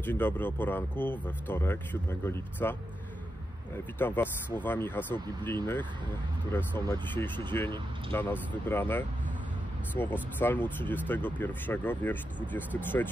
Dzień dobry o poranku we wtorek, 7 lipca. Witam Was słowami haseł biblijnych, które są na dzisiejszy dzień dla nas wybrane. Słowo z Psalmu 31, wiersz 23.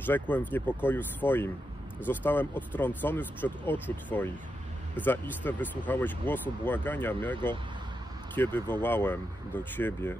Rzekłem w niepokoju swoim, zostałem odtrącony sprzed oczu Twoich. Zaiste wysłuchałeś głosu błagania mego, kiedy wołałem do Ciebie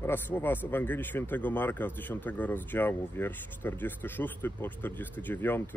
oraz słowa z Ewangelii Świętego Marka z 10 rozdziału, wiersz 46 po 49.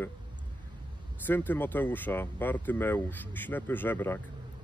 Syn Tymoteusza, Bartymeusz, ślepy żebrak,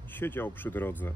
siedział przy drodze.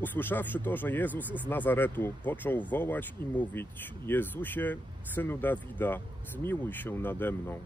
Usłyszawszy to, że Jezus z Nazaretu, począł wołać i mówić: Jezusie, synu Dawida, zmiłuj się nade mną.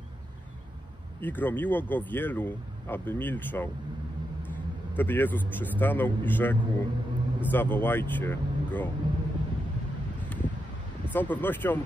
I gromiło go wielu, aby milczał. Wtedy Jezus przystanął i rzekł: Zawołajcie go. Z całą pewnością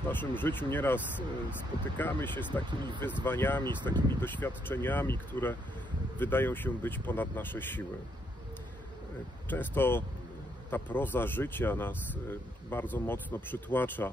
w naszym życiu nieraz spotykamy się z takimi wyzwaniami, z takimi doświadczeniami, które wydają się być ponad nasze siły. Często ta proza życia nas bardzo mocno przytłacza,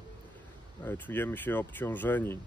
czujemy się obciążeni,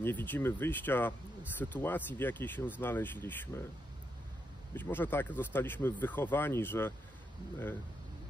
nie widzimy wyjścia z sytuacji, w jakiej się znaleźliśmy. Być może tak zostaliśmy wychowani, że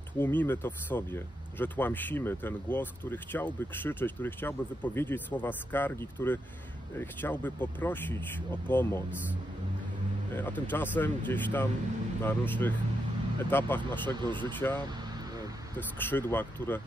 tłumimy to w sobie, że tłamsimy ten głos, który chciałby krzyczeć, który chciałby wypowiedzieć słowa skargi, który e, chciałby poprosić o pomoc. E, a tymczasem gdzieś tam na różnych etapach naszego życia e, te skrzydła, które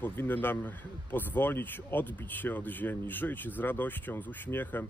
powinny nam pozwolić odbić się od ziemi, żyć z radością, z uśmiechem,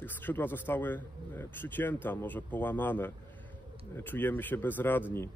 tych skrzydła zostały przycięte, może połamane. Czujemy się bezradni,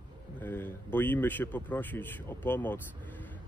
boimy się poprosić o pomoc,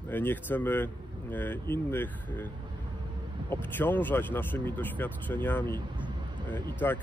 e, nie chcemy e, innych obciążać naszymi doświadczeniami i tak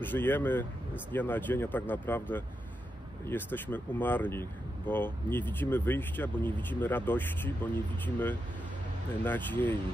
żyjemy z dnia na dzień, a tak naprawdę jesteśmy umarli, bo nie widzimy wyjścia, bo nie widzimy radości, bo nie widzimy nadziei.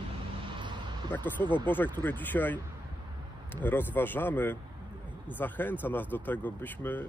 Tak to Słowo Boże, które dzisiaj rozważamy, zachęca nas do tego, byśmy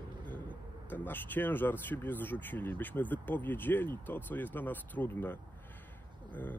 ten nasz ciężar z siebie zrzucili, byśmy wypowiedzieli to, co jest dla nas trudne.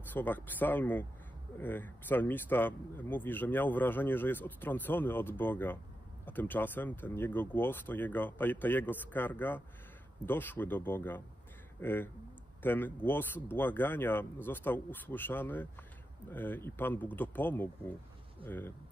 W słowach psalmu e, psalmista mówi, że miał wrażenie, że jest odtrącony od Boga, a tymczasem ten jego głos, to jego, ta, ta jego skarga doszły do Boga. E, ten głos błagania został usłyszany e, i Pan Bóg dopomógł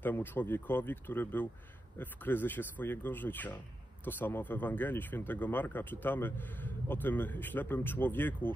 temu człowiekowi, który był w kryzysie swojego życia. To samo w Ewangelii świętego Marka czytamy o tym ślepym człowieku.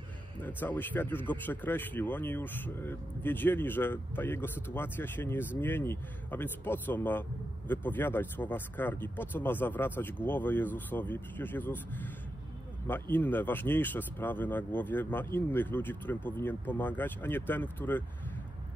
Cały świat już go przekreślił. Oni już e, wiedzieli, że ta jego sytuacja się nie zmieni. A więc po co ma wypowiadać słowa skargi? Po co ma zawracać głowę Jezusowi? Przecież Jezus ma inne, ważniejsze sprawy na głowie, ma innych ludzi, którym powinien pomagać, a nie ten, który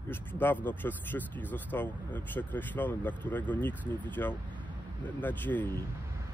już dawno przez wszystkich został e, przekreślony, dla którego nikt nie widział nadziei.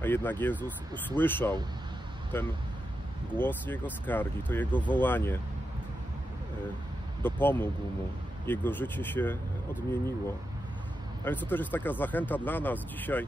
A jednak Jezus usłyszał ten głos Jego skargi, to Jego wołanie, e, dopomógł Mu, Jego życie się odmieniło. A więc to też jest taka zachęta dla nas dzisiaj,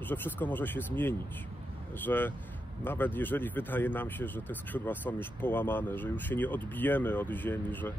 e, że wszystko może się zmienić, że nawet jeżeli wydaje nam się, że te skrzydła są już połamane, że już się nie odbijemy od ziemi, że e,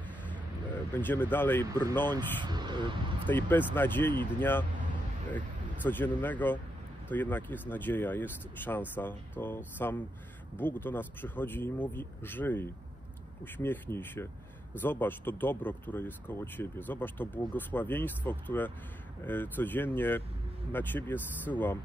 będziemy dalej brnąć w tej beznadziei dnia codziennego, to jednak jest nadzieja, jest szansa. To sam Bóg do nas przychodzi i mówi: żyj, uśmiechnij się, zobacz to dobro, które jest koło ciebie, zobacz to błogosławieństwo, które e, codziennie na ciebie zsyłam.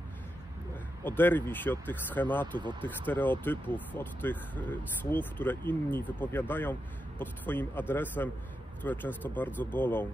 Oderwij się od tych schematów, od tych stereotypów, od tych e, słów, które inni wypowiadają pod Twoim adresem, które często bardzo bolą.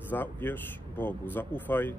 Zawierz Bogu, zaufaj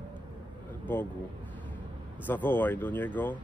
Bogu zawołaj do Niego,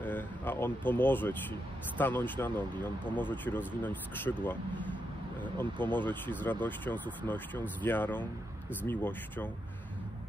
e, a On pomoże Ci stanąć na nogi, On pomoże Ci rozwinąć skrzydła, e, On pomoże Ci z radością, z ufnością, z wiarą, z miłością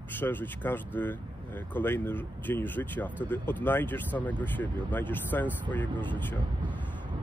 przeżyć każdy e, kolejny dzień życia. Wtedy odnajdziesz samego siebie, odnajdziesz sens swojego życia.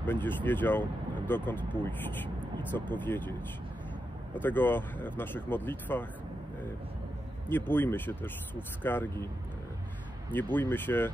Będziesz wiedział, dokąd pójść i co powiedzieć. Dlatego w naszych modlitwach nie bójmy się też słów skargi, nie bójmy się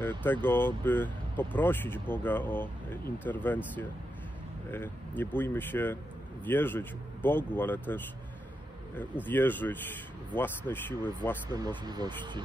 e, tego, by poprosić Boga o interwencję. E, nie bójmy się wierzyć Bogu, ale też e, uwierzyć własne siły, własne możliwości,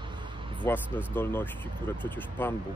własne zdolności, które przecież Pan Bóg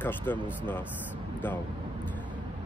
każdemu z nas dał.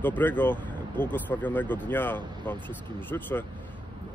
Dobrego, błogosławionego dnia Wam wszystkim życzę,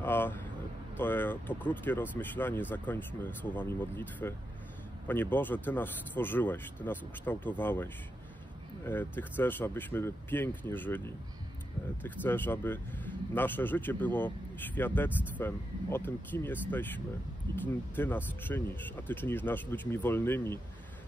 a to, to krótkie rozmyślanie zakończmy słowami modlitwy. Panie Boże, Ty nas stworzyłeś, Ty nas ukształtowałeś. E, Ty chcesz, abyśmy pięknie żyli. E, Ty chcesz, aby nasze życie było świadectwem o tym, kim jesteśmy i kim Ty nas czynisz, a Ty czynisz nas ludźmi wolnymi.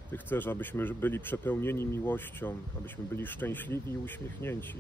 Ty chcesz, abyśmy byli przepełnieni miłością, abyśmy byli szczęśliwi i uśmiechnięci.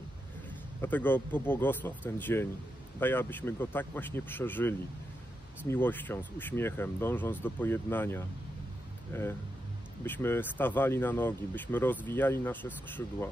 Dlatego pobłogosław ten dzień. Daj, abyśmy go tak właśnie przeżyli, z miłością, z uśmiechem, dążąc do pojednania. E, byśmy stawali na nogi, byśmy rozwijali nasze skrzydła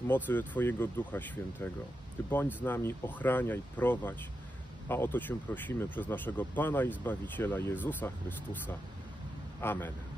w mocy Twojego Ducha Świętego. Ty bądź z nami, ochraniaj, prowadź, a o to Cię prosimy przez naszego Pana i Zbawiciela Jezusa Chrystusa. Amen.